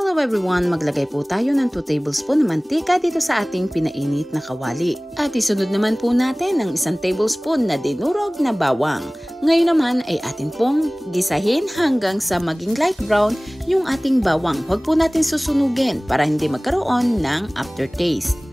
Hello everyone! Maglagay po tayo ng 2 tablespoon ng mantika dito sa ating pinainit na kawali. At isunod naman po natin ng 1 tablespoon na dinurog na bawang. Ngayon naman ay atin pong gisahin hanggang sa maging light brown yung ating bawang. Huwag po natin susunugin para hindi magkaroon ng aftertaste.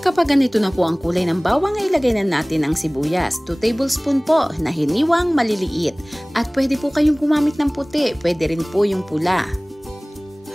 Kapag ganito na po ang kulay ng bawang, ay ilagay na natin ang sibuyas. 2 tablespoon po na hiniwang maliliit. At pwede po kayong gumamit ng puti, pwede rin po yung pula.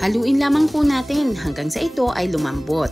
Haluin lamang po natin hanggang sa ito ay lumambot.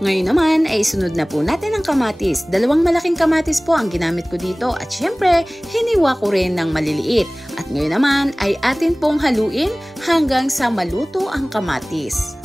Ngayon naman ay sunod na po natin ang kamatis. Dalawang malaking kamatis po ang ginamit ko dito at syempre hiniwa ko rin ng maliliit. At ngayon naman ay atin pong haluin hanggang sa maluto ang kamatis.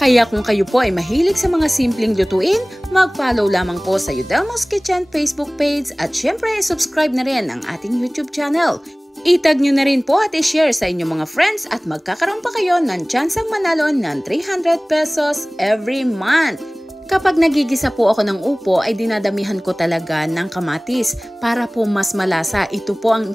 Kaya kung kayo po ay mahilig sa mga simpleng lutuin, mag-follow lamang po sa Udelmo's Kitchen Facebook page at syempre subscribe na rin ang ating YouTube channel. Itag nyo na rin po at i-share sa inyong mga friends at magkakaroon pa kayo ng tsansang manalo ng 300 pesos every month. Kapag nagigisa po ako ng upo ay dinadamihan ko talaga ng kamatis para po mas malasa. Ito po ang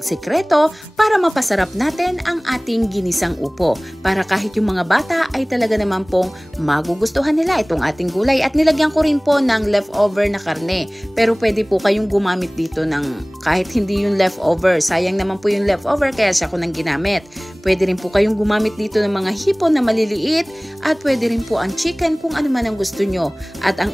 sekreto para mapasarap natin ang ating ginisang upo. Para kahit yung mga bata ay talaga naman pong magugustuhan nila itong ating gulay. At nilagyan ko rin po ng leftover na karne. Pero pwede po kayong gumamit dito ng kahit hindi yung leftover. Sayang naman po yung leftover kaya siya ko nang ginamit. Pwede rin po kayong gumamit dito ng mga hipon na maliliit at pwede rin po ang chicken kung ano man ang gusto nyo. At ang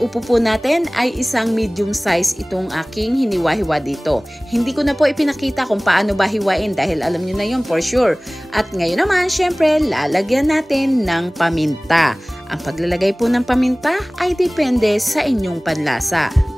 upo po natin ay isang medium size itong aking hiniwa-hiwa dito. Hindi ko na po ipinakita kung paano ba hiwain dahil alam nyo na yun for sure. At ngayon naman, syempre, lalagyan natin ng paminta. Ang paglalagay po ng paminta ay depende sa inyong panlasa.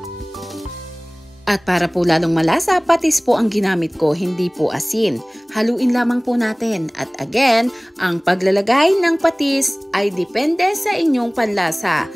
At para po lalong malasa, patis po ang ginamit ko, hindi po asin. Haluin lamang po natin. At again, ang paglalagay ng patis ay depende sa inyong panlasa.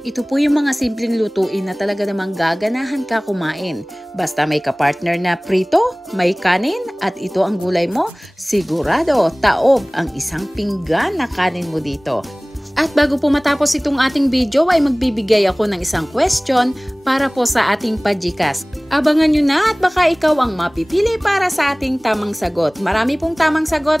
Ito po yung mga simpleng lutuin na talaga namang gaganahan ka kumain. Basta may kapartner na prito, may kanin, at ito ang gulay mo, sigurado taob ang isang pinggan na kanin mo dito. At bago po matapos itong ating video ay magbibigay ako ng isang question para po sa ating pajikas. Abangan nyo na at baka ikaw ang mapipili para sa ating tamang sagot. Marami pong tamang sagot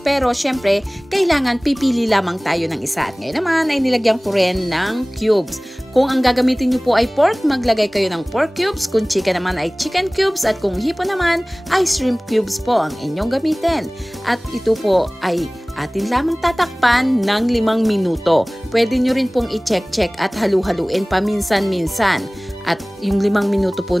pero syempre kailangan pipili lamang tayo ng isa. At ngayon naman ay nilagyan ko rin ng cubes. Kung ang gagamitin nyo po ay pork, maglagay kayo ng pork cubes. Kung chicken naman ay chicken cubes. At kung hipon naman ay shrimp cubes po ang inyong gamitin. At ito po ay atin lamang tatakpan ng limang minuto. Pwede nyo rin pong i-check-check at halu-haluin paminsan-minsan. At yung limang minuto po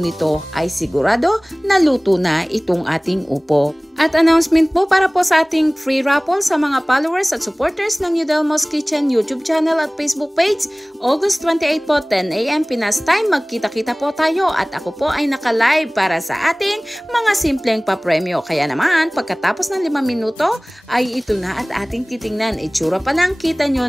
nito ay sigurado na luto na itong ating upo. At announcement po para po sa ating free raffle sa mga followers at supporters ng New Delmos Kitchen YouTube channel at Facebook page. August 28 po, 10am Pinas time, magkita-kita po tayo at ako po ay naka-live para sa ating mga simpleng papremyo. Kaya naman, pagkatapos ng 5 minuto ay ito na at ating titingnan. Itsura pa lang, kita nyo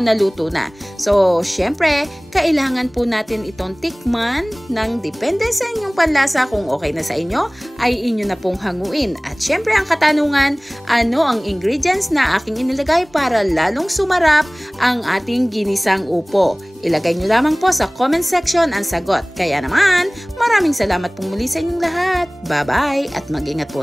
na luto na. So, syempre, kailangan po natin itong tikman ng depende sa inyong panlasa kung okay na sa inyo, ay inyo na pong hanguin. At syempre, ang katanungan, ano ang ingredients na aking inilagay para lalong sumarap ang ating ginisang upo? Ilagay nyo lamang po sa comment section ang sagot. Kaya naman, maraming salamat pong muli sa inyong lahat. Bye-bye at mag-ingat po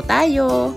tayo.